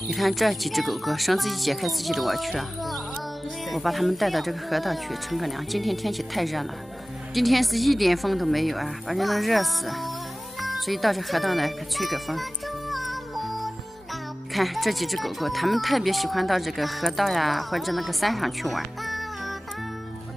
你看这几只狗狗，绳子一解开，自己就玩去了。我把它们带到这个河道去乘个凉。今天天气太热了，今天是一点风都没有啊，把人能热死。所以到这河道来吹个风。看这几只狗狗，它们特别喜欢到这个河道呀，或者那个山上去玩。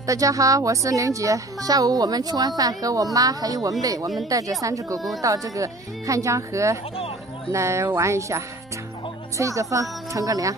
大家好，我是玲姐。下午我们吃完饭，和我妈还有我妹，我们带着三只狗狗到这个汉江河来玩一下，吹一个风，乘个凉。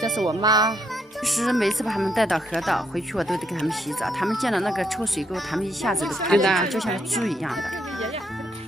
这是我妈，是每次把他们带到河道，回去我都得给他们洗澡。他们见到那个臭水沟，他们一下子就爬进去，就像猪一样的。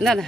娜娜，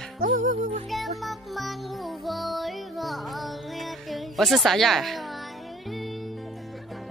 我是傻丫呀。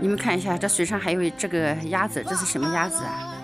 你们看一下，这水上还有这个鸭子，这是什么鸭子啊？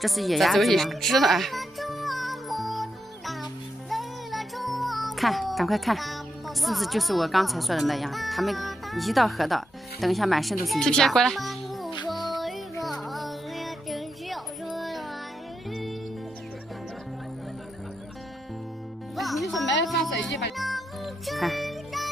这是野鸭子吗？知道啊。看，赶快看，是不是就是我刚才说的那样？他们一到河道，等一下满身都是泥。皮皮过来。你是买反射衣吧？看，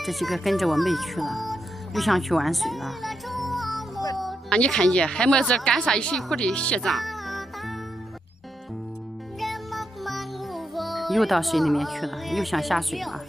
这几个跟着我妹去了，又想去玩水了。啊你看你还没这干啥一身糊的洗澡，又到水里面去了，又想下水了，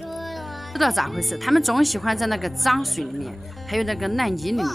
不知道咋回事。他们总喜欢在那个脏水里面，还有那个烂泥里面。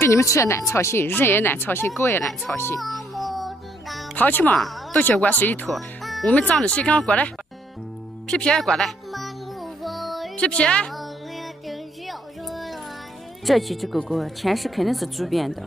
给你们吃也难操心，人也难操心，狗也难操心。跑去嘛，都去玩水里头。我们脏的水，赶快过来，皮皮过来，皮皮。这几只狗狗前世肯定是猪变的，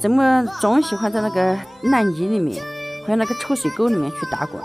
怎么总喜欢在那个烂泥里面，还有那个臭水沟里面去打滚？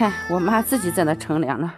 看我妈自己在那乘凉了。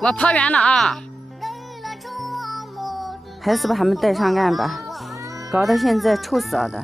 我跑远了啊！还是把它们带上岸吧，搞得现在臭死了的，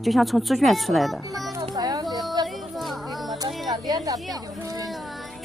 就像从猪圈出来的。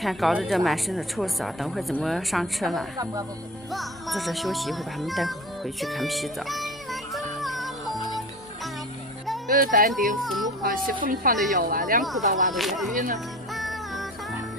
看，搞得这满身的臭死了，等会怎么上车了？坐着休息一会，把他们带回去，给他们洗澡。呃，淡定，父母狂喜疯狂的摇啊，两口到娃都要晕了。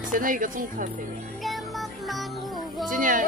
现在一个总团队。今年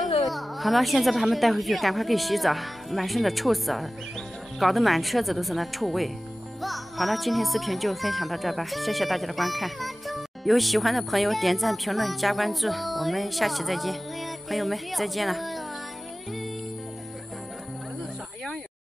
好了，现在把他们带回去，赶快给洗澡，满身的臭死了，搞得满车子都是那臭味。好了，今天视频就分享到这吧，谢谢大家的观看。有喜欢的朋友点赞、评论、加关注，我们下期再见，朋友们再见了。